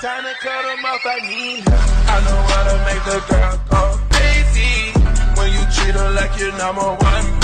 time to cut them off. I need her. I know how to make the girl go crazy. When you treat her like your number one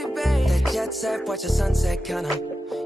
it, babe. That jet set, watch the sunset, kinda.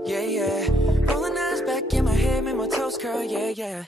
Yeah, yeah. Rolling eyes back in my head, make my toes curl, yeah, yeah.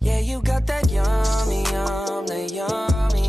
Yeah, you got that yummy, yum, that yummy,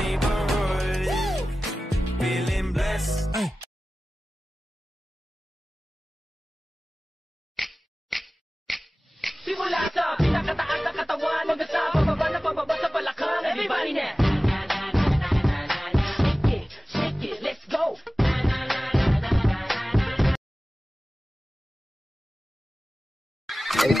Like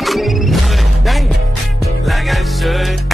I should.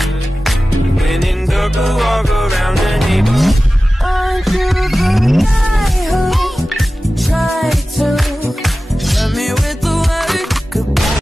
When in dark, walk around the neighborhood. You the guy who tried to hurt me with the word goodbye?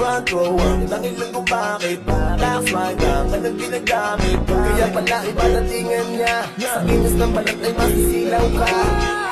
Bago ang dakilan kung bakit Last ride lang ang nang ginagamit Kaya pala iba datingan niya Sa kinis ng balat ay masisilaw ka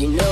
You know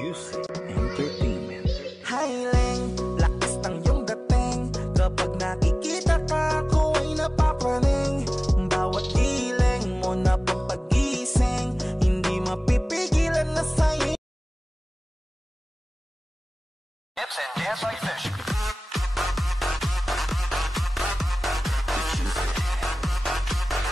Juicy Entertainment.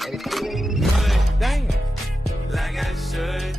Like I should.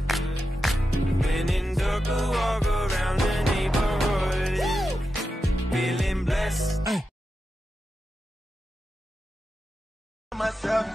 When in dark, walk around the neighborhood. Feeling blessed. Myself.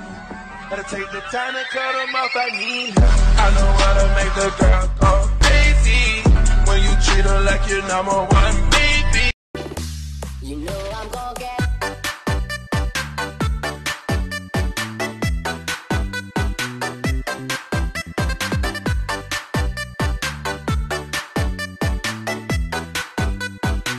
Gotta take the time to cut them off. I need. I know how to make the girl go crazy. When you treat her like your number one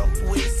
out with.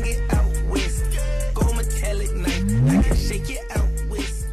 It out with. Go metallic. I can shake it out with.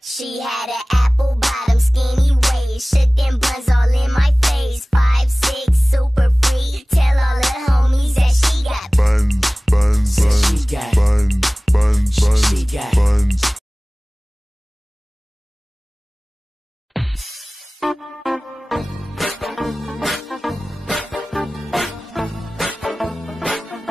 She had an apple bottom skinny waist, shook them buns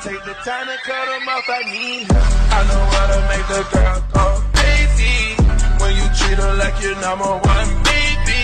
take the time to cut them off. I need help. I know how to make the girl go crazy. When you treat her like your number one baby.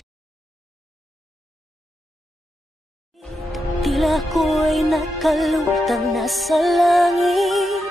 Tila ko'y nakalutang nasa langit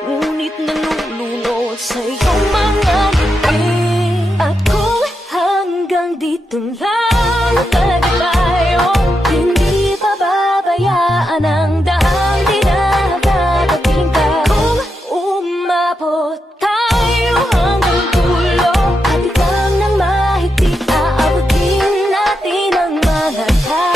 Ngunit nanunulot sa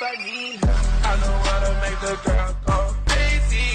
off. I need help. I know how to make the girl go crazy.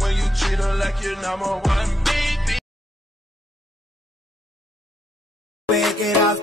When you treat her like your number one baby.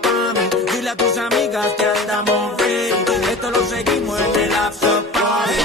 pa' mí. Dile a tus amigas que andamos ready. Esto lo seguimos en el after party.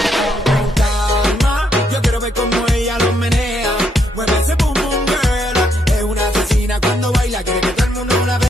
Con calma, yo quiero ver cómo ella lo menea. Mueve ese boom boom girl. Es una asesina cuando baila, quiere que todo el mundo la vea.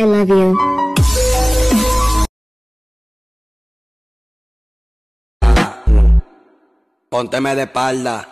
I love you. Pónteme de espalda.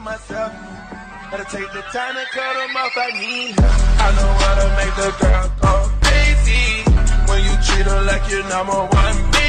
myself. Take the time cut them off. I need. I know how to make the girl go crazy. When you treat her like your number one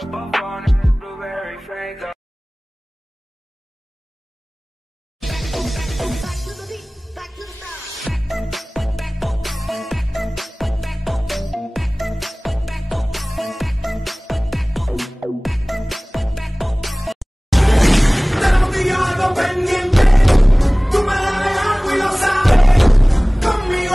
baby. Tenemos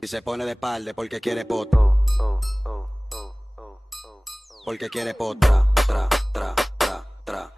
Y se pone de espalda porque quiere poto. Porque quiere potra, tra, tra, tra, tra,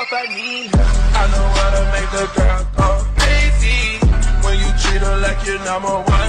off. I. I know how to make the girl go crazy. When you treat her like your number one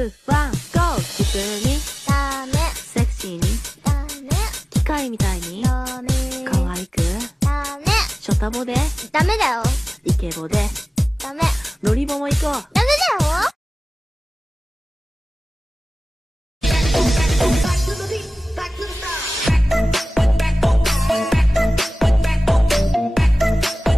2、1、GO! 普通に、ダメ、セクシーに、ダメ、機械みたいに、ダメ、可愛く、ダメ、ショタボで、ダメだよ。イケボで、ダメ、ロリボも行こう。ダメだよ。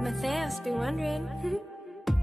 Matthias be wondering.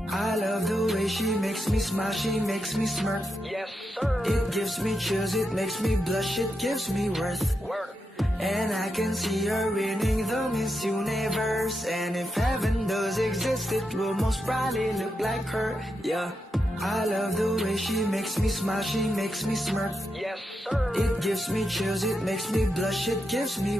I love the way she makes me smile, she makes me smirk. Yes, sir. It gives me chills, it makes me blush, it gives me worth. Work. And I can see her winning the Miss Universe. And if heaven does exist, it will most probably look like her. Yeah. I love the way she makes me smile, she makes me smirk. Yes, sir. It gives me chills, it makes me blush, it gives me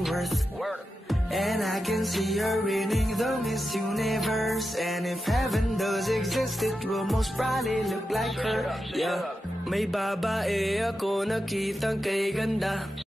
worth. Work. And I can see her winning the Miss Universe. And if heaven does exist, it will most probably look like her. Yeah. May babae ako nakitang kay ganda